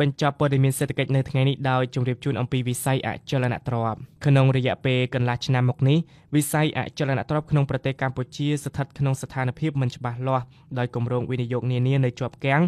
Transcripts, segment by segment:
បញ្ចប់ព័ត៌មានសេដ្ឋកិច្ចនៅថ្ងៃនេះដោយជម្រាបជូនអំពីវិស័យអចលនទ្រព្យក្នុងរយៈពេលកន្លះឆ្នាំមកនេះវិស័យអចលនទ្រព្យក្នុងប្រទេសកម្ពុជាស្ថិតក្នុងស្ថានភាពមិនច្បាស់លាស់ដោយគម្រោងវិនិយោគនានានៅជាប់គាំង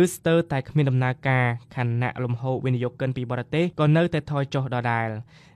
ឬស្ទើរតែគ្មានដំណើរការខណៈលំហូរវិនិយោគិនពីបរទេសក៏នៅតែថយចុះដដែល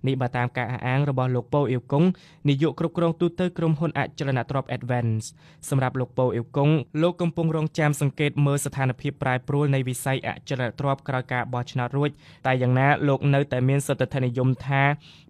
នេះបើតាមការអះអាងរបស់លោកប៉ូអ៊ីវកុងនាយកគ្រប់គ្រងទូតទៅក្រុមហ៊ុនអចលនទ្រព្យ Advance សម្រាប់លោកប៉ូអ៊ីវកុងលោកកំពុងរងចាំសង្កេតមើលស្ថានភាពប្រែប្រួលនៃវិស័យអចលនទ្រព្យក្រោយការបោះឆ្នោតរួចតែយ៉ាងណាលោកនៅតែមានសន្តិនិយមថា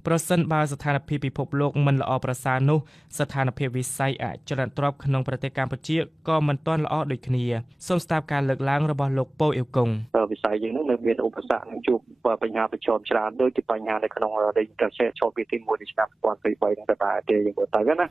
ប្រសិនបើស្ថានភាពពិភពលោកមិនល្អប្រសើរនោះស្ថានភាពវិស័យអចលនទ្រព្យក្នុងប្រទេសកម្ពុជាក៏មិនទាន់ល្អដូចគ្នាសូមស្ដាប់ការលើកឡើងរបស់លោកប៉ូអ៊ីវកុងវិស័យយើងនឹងមានឧបសគ្គនឹងជួបបញ្ហាប្រឈមច្រើនដូចជាបញ្ហានៅក្នុងដីកសិឆោពីទី1ឆ្នាំ2023នឹងតែទេយើងមើលទៅណា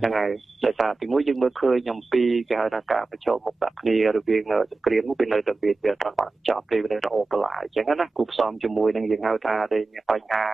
ហ្នឹងហើយដោយសារទី1យើងមើលឃើញអំពីគេហៅថាការប្រឈមមុខដាក់គ្នារវាងសង្គ្រាមវានៅតែមានវាត្រូវបានចប់ទេវានៅតែអូបឡាអញ្ចឹងណាគូផ្សំជាមួយនឹងយើងហៅថាដែលមានបញ្ហា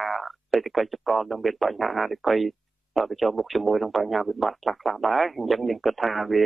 សេដ្ឋកិច្ចចកលនឹងមានបញ្ហាហានិភ័យប្រជុំមុខជាមួយនឹងបញ្ហាវិបត្តិខ្លះខ្លះដែរអញ្ចឹងយើងគិតថាវា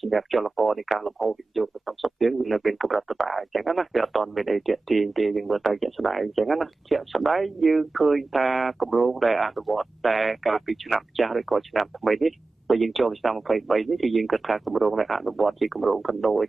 សម្រាប់ចលករនៃការលំហូរវិនិយោគក្នុងសុខយើងវានៅមានកម្រិតទៅដែរអញ្ចឹងណាវាអត់ទាន់មានអីទាក់ទាញទេយើងមើលទៅជាក់ស្ដែងអញ្ចឹងណាជាក់ស្ដែងយើងឃើញថាគម្រោងដែលអនុវត្តតែកាលពីឆ្នាំចាស់ឬក៏ឆ្នាំថ្មីនេះ បើយើងចូលឆ្នាំ23នេះគឺយើងគិតថាគម្រោងដែលអនុវត្តជាគម្រោងកណ្ដូយ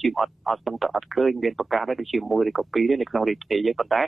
ជាអត់អត់សំតអត់ឃើញមានប្រកាសដូចជាមួយឬក៏ពីរទេនៅក្នុងរាជធានីយើងប៉ុន្តែ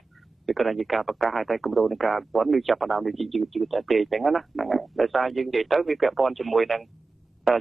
វាគ្រាន់តែការប្រកាសឲ្យតែគម្រោងនៃការវត្តឬចាប់ផ្ដើមដូចជាយឺតយឺតតែទេអញ្ចឹងណាហ្នឹងហើយដោយសារយើងនិយាយទៅវាពាក់ព័ន្ធជាមួយនឹង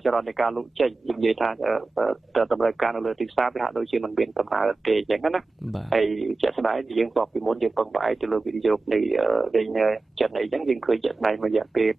ចរន្តនៃការលក់ចេញនិយាយថាតម្រូវការនៅលើទីផ្សារវាហាក់ដូចជាមិនមានដំណើរទេអញ្ចឹងណាហើយជាក់ស្ដែងយើងស្បពីមុនយើងពឹងផ្អែកទៅលើវិនិយោគនៃវិញចិនអីចឹងយើងឃើញជាក់ស្ដែងមួយរយៈពេល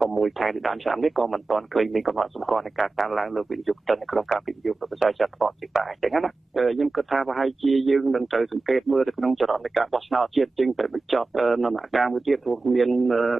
6ខែពីដើមឆ្នាំនេះក៏មិនទាន់ឃើញមានកំណត់សម្គាល់នៃការកើនឡើងលើវិនិយោគិននៅក្នុងការវិនិយោគនៅវិស័យចាត់ផ្ទាល់ជាដែរអញ្ចឹងណា ខ្ញុំគិតថាប្រហែលជាយើងនឹងត្រូវសង្កេតមើលទៅក្នុងចរន្តនៃការបោះឆ្នោតជាតិជាងតែបញ្ចប់ដំណាក់កាលមួយទៀតព្រោះមាន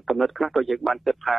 កំណត់ខ្លះក៏យើងបានគិតថា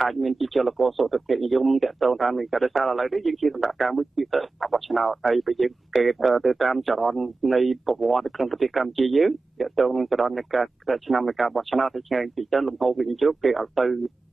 អាចមានជាចលករសុខភាពនិយមតកតងតាមនៃការដោយសារឥឡូវនេះយើងជាដំណាក់កាលមួយទៀតការបោះឆ្នោតហើយបើយើងសង្កេតទៅតាមចរន្តនៃប្រវត្តិក្នុងប្រទេសកម្ពុជាយើងតកតងនឹងចរន្តនៃការឆ្នាំនៃការបោះឆ្នោតទៅឆ្ងាយពីទៅលំហូរវិនិយោគគេឲ្យទៅ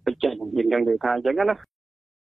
បញ្ចេញយើងយ៉ាងនិយាយថាអញ្ចឹងណា